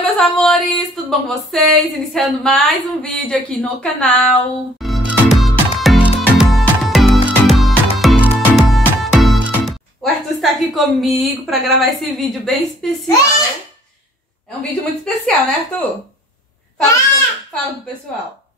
Oi, meus amores, tudo bom com vocês? Iniciando mais um vídeo aqui no canal. O Arthur está aqui comigo para gravar esse vídeo bem especial. É um vídeo muito especial, né, Arthur? Fala, pro- fala pro pessoal.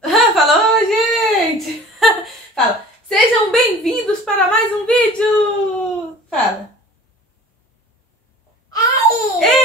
Fala, oi, gente! Fala, sejam bem-vindos para mais um vídeo! Fala. Ê!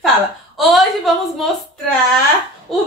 Fala, hoje vamos mostrar o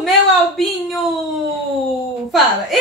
meu albinho! Fala!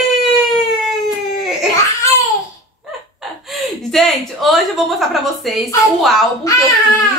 Gente, hoje eu vou mostrar pra vocês o álbum que eu fiz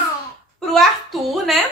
pro Arthur, né?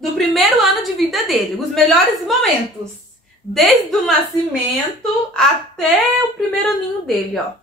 Do primeiro ano de vida dele. Os melhores momentos. Desde o nascimento até o primeiro aninho dele, ó.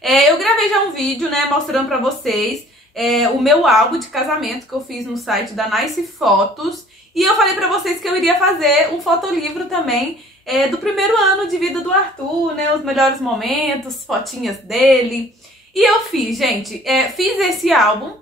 É, eu gravei já um vídeo, né, mostrando pra vocês é, o meu álbum de casamento que eu fiz no site da Nice Fotos. E eu falei pra vocês que eu iria fazer um fotolivro também é, do primeiro ano de vida do Arthur, né? Os melhores momentos, fotinhas dele. E eu fiz, gente. é, fiz esse álbum.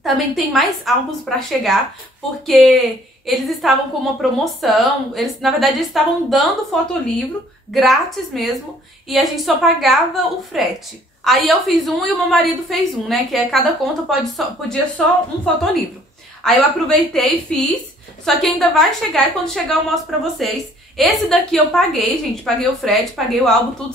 Também tem mais álbuns pra chegar, porque eles estavam com uma promoção. Eles, na verdade, eles estavam dando fotolivro grátis mesmo, e a gente só pagava o frete. Aí eu fiz um e o meu marido fez um, né? Que é cada conta pode só, podia só um fotolivro. Aí eu aproveitei e fiz, só que ainda vai chegar e quando chegar eu mostro pra vocês. Esse daqui eu paguei, gente, paguei o frete, paguei o álbum, tudo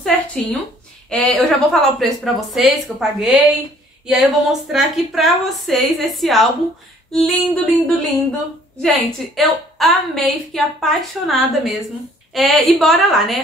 certinho. É, eu já vou falar o preço pra vocês que eu paguei. E aí eu vou mostrar aqui pra vocês esse álbum lindo, lindo, lindo. Gente, eu amei, fiquei apaixonada mesmo. É, e bora lá, né?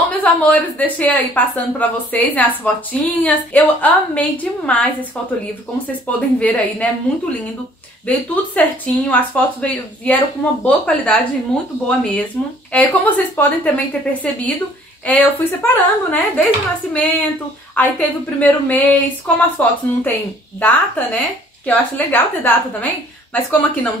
Meus amores, deixei aí passando pra vocês né, as fotinhas. Eu amei demais esse fotolivro, como vocês podem ver aí, né? Muito lindo. Veio tudo certinho, as fotos veio- vieram com uma boa qualidade, muito boa mesmo. É, como vocês podem também ter percebido, é, eu fui separando, né? Desde o nascimento, aí teve o primeiro mês. Como as fotos não tem data, né? Que eu acho legal ter data também, mas como aqui não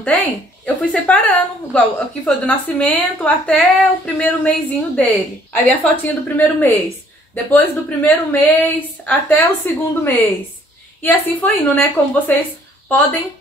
tem, eu fui separando. Igual, aqui foi do nascimento até o primeiro mêsinho dele. Aí a fotinha do primeiro mês. Depois do primeiro mês até o segundo mês. E assim foi indo, né? Como vocês podem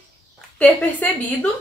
ter percebido.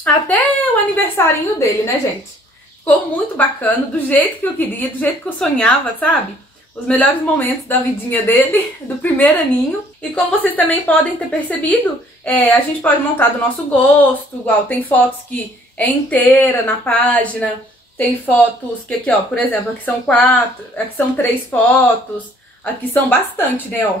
Até o aniversarinho dele, né, gente? Ficou muito bacana, do jeito que eu queria, do jeito que eu sonhava, sabe? Os melhores momentos da vidinha dele, do primeiro aninho. E como vocês também podem ter percebido, é, a gente pode montar do nosso gosto, igual tem fotos que é inteira na página, tem fotos que aqui, ó, por exemplo, aqui são quatro, aqui são três fotos, aqui são bastante, né, ó.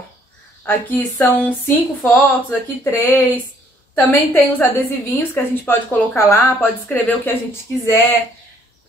Aqui são cinco fotos, aqui três. Também tem os adesivinhos que a gente pode colocar lá, pode escrever o que a gente quiser.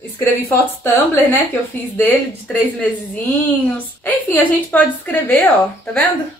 Escrevi fotos Tumblr, né, que eu fiz dele, de três mesezinhos. Enfim, a gente pode escrever, ó, tá vendo?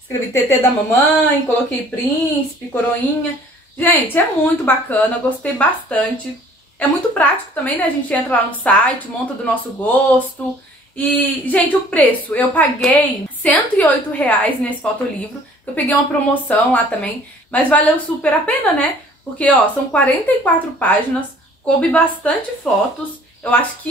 Escrevi TT da mamãe, coloquei príncipe, coroinha. Gente, é muito bacana, gostei bastante. É muito prático também, né? A gente entra lá no site, monta do nosso gosto. E, gente, o preço, eu paguei 108 reais nesse fotolivro. Eu peguei uma promoção lá também, mas valeu super a pena, né? Porque, ó, são 44 páginas, coube bastante fotos. Eu acho que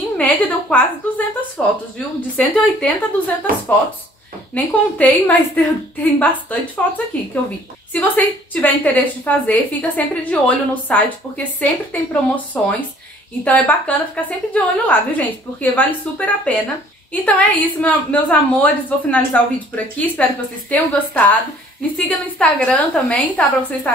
em média deu quase 200 fotos, viu? De 180 a 200 fotos. Nem contei, mas tem, bastante fotos aqui que eu vi. Se você tiver interesse de fazer, fica sempre de olho no site, porque sempre tem promoções. Então é bacana ficar sempre de olho lá, viu, gente? Porque vale super a pena. Então é isso, meu, meus amores. Vou finalizar o vídeo por aqui. Espero que vocês tenham gostado. Me siga no Instagram também, tá? Pra você estar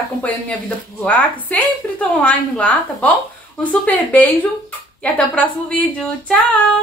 acompanhando minha vida por lá, que sempre tô online lá, tá bom? Um super beijo e até o próximo vídeo. Tchau!